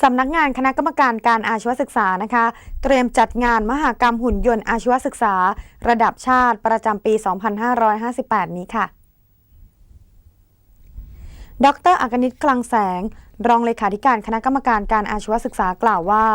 สำนักงานคณะกรรมการการอาชีวศึกษานะคะ เตรียมจัดงานมหกรรมหุ่นยนต์อาชีวศึกษา ระดับชาติประจำปี 2558 นี้ค่ะ ดรอักนิตคลังแสงรองเลขาธิการคณะกรรมการการอาชีวศึกษากล่าวว่า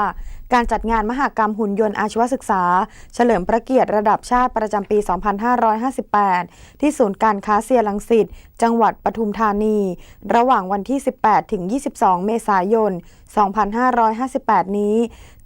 การจัดงานมหากรรมหุ่นยนต์อาชีวศึกษา เฉลิมพระเกียรติระดับชาติประจำปี 2558 ที่ศูนย์การค้าเซียรังสิตจังหวัดปทุมธานี ระหว่างวันที่ 18 ถึง 22 เมษายน 2558 นี้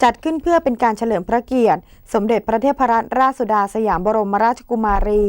จัดขึ้นเพื่อเป็นการเฉลิมพระเกียรติ สมเด็จพระเทพรัตนราชสุดาสยามบรมราชกุมารี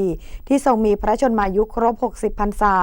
ที่ทรงมีพระชนมายุครบ 60 พรรษา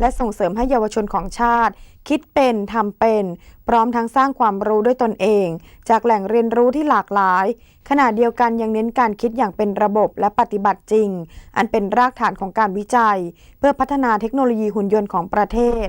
และส่งเสริมให้เยาวชนของชาติ คิดเป็นทำเป็น พร้อมทั้งสร้างความรู้ด้วยตนเอง จากแหล่งเรียนรู้ที่หลากหลาย ขณะเดียวกันยังเน้นการคิดอย่างเป็นระบบและปฏิบัติจริง อันเป็นรากฐานของการวิจัย เพื่อพัฒนาเทคโนโลยีหุ่นยนต์ของประเทศ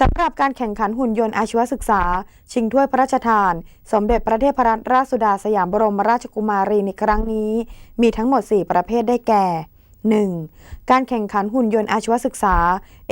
สำหรับการแข่งขันหุ่นยนต์อาชีวศึกษา ชิงถ้วยพระราชทาน สมเด็จพระเทพรัตนราชสุดาสยามบรมราชกุมารีในครั้งนี้ มีทั้งหมด 4 ประเภทได้แก่ 1. การแข่งขันหุ่นยนต์อาชีวศึกษา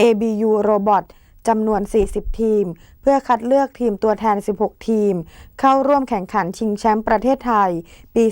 ABU Robot จำนวน 40 ทีม เพื่อคัดเลือกทีมตัวแทน 16 ทีม เข้าร่วมแข่งขันชิงแชมป์ประเทศไทย ปี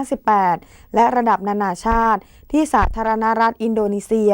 2558 และระดับนานาชาติ ที่สาธารณรัฐอินโดนีเซีย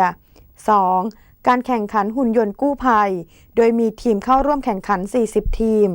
2. การแข่งขันหุ่นยนต์กู้ภัย โดยมีทีมเข้าร่วมแข่งขัน 40 ทีม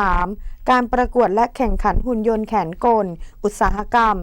3. การประกวดและแข่งขันหุ่นยนต์แขนกล อุตสาหกรรม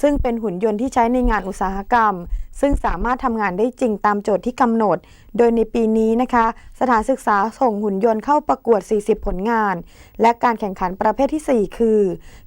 ซึ่งเป็นหุ่นยนต์ที่ใช้ในงานอุตสาหกรรม ซึ่งสามารถทำงานได้จริงตามโจทย์ที่กำหนด โดยในปีนี้นะคะ สถานศึกษาส่งหุ่นยนต์เข้าประกวด 40 ผลงาน และการแข่งขันประเภทที่ 4 คือ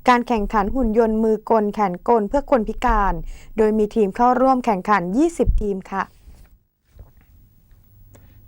การแข่งขันหุ่นยนต์มือกลแขนกลเพื่อคนพิการ โดยมีทีมเข้าร่วมแข่งขัน 20 ทีมค่ะ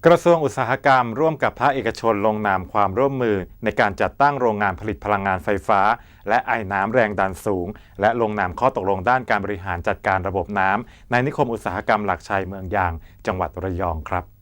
กระทรวงอุตสาหกรรมร่วมกับภาคเอกชนลงนามความร่วมมือ ในการจัดตั้งโรงงานผลิตพลังงานไฟฟ้า และไอ้น้ำแรงดันสูง และลงนามข้อตกลงด้านการบริหารจัดการระบบน้ำในนิคมอุตสาหกรรมหลักชัยเมืองยาง จังหวัดระยองครับ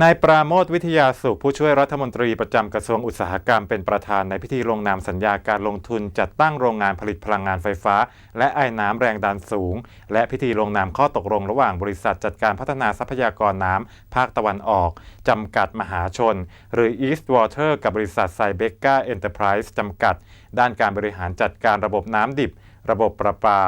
นายปราโมทวิทยาสุขผู้ช่วยรัฐมนตรีประจำกระทรวงอุตสาหกรรมเป็นประธานในพิธีลงนามสัญญาการลงทุนจัดตั้งโรงงานผลิตพลังงานไฟฟ้า และไอ้น้ำแรงดันสูง และพิธีลงนามข้อตกลงระหว่างบริษัทจัดการพัฒนาทรัพยากรน้ำภาคตะวันออก จำกัดมหาชน หรือ East Water กับบริษัทไซเบก a าเอ็นเตอร์ไพรส์จำกัด ด้านการบริหารจัดการระบบน้ำดิบ ระบบประปา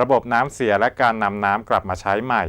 ระบบน้ำเสียและการนำน้ำกลับมาใช้ใหม่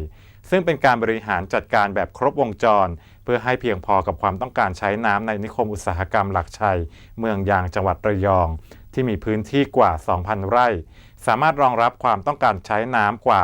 ซึ่งเป็นการบริหารจัดการแบบครบวงจร เพื่อให้เพียงพอกับความต้องการใช้น้ำในนิคมอุตสาหกรรมหลักชัย เมืองยางจังหวัดระยอง ที่มีพื้นที่กว่า 2,000 ไร่ สามารถรองรับความต้องการใช้น้ำกว่า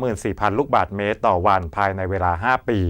24,000 ลูกบาศก์เมตรต่อวันภายในเวลา 5 ปี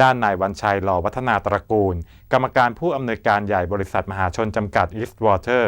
ด้านนายวันชัยหล่อวัฒนาตระกูล กรรมการผู้อำนวยการใหญ่บริษัทมหาชนจำกัด East Water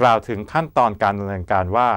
กล่าวถึงขั้นตอนการดำเนินการว่า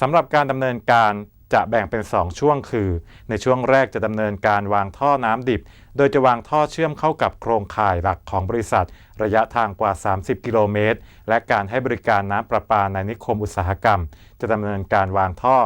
สำหรับการดำเนินการ จะแบ่งเป็น 2 ช่วงคือ ในช่วงแรกจะดำเนินการวางท่อน้ำดิบ โดยจะวางท่อเชื่อมเข้ากับโครงข่ายหลักของบริษัท ระยะทางกว่า 30 กิโลเมตร และการให้บริการน้ำประปาในนิคมอุตสาหกรรม จะดำเนินการวางท่อ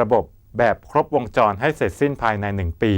ระบบแบบครบวงจรให้เสร็จสิ้นภายใน 1 ปี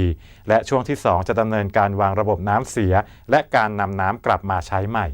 และช่วงที่ 2 จะดำเนินการวางระบบน้ำเสีย และการนำน้ำกลับมาใช้ใหม่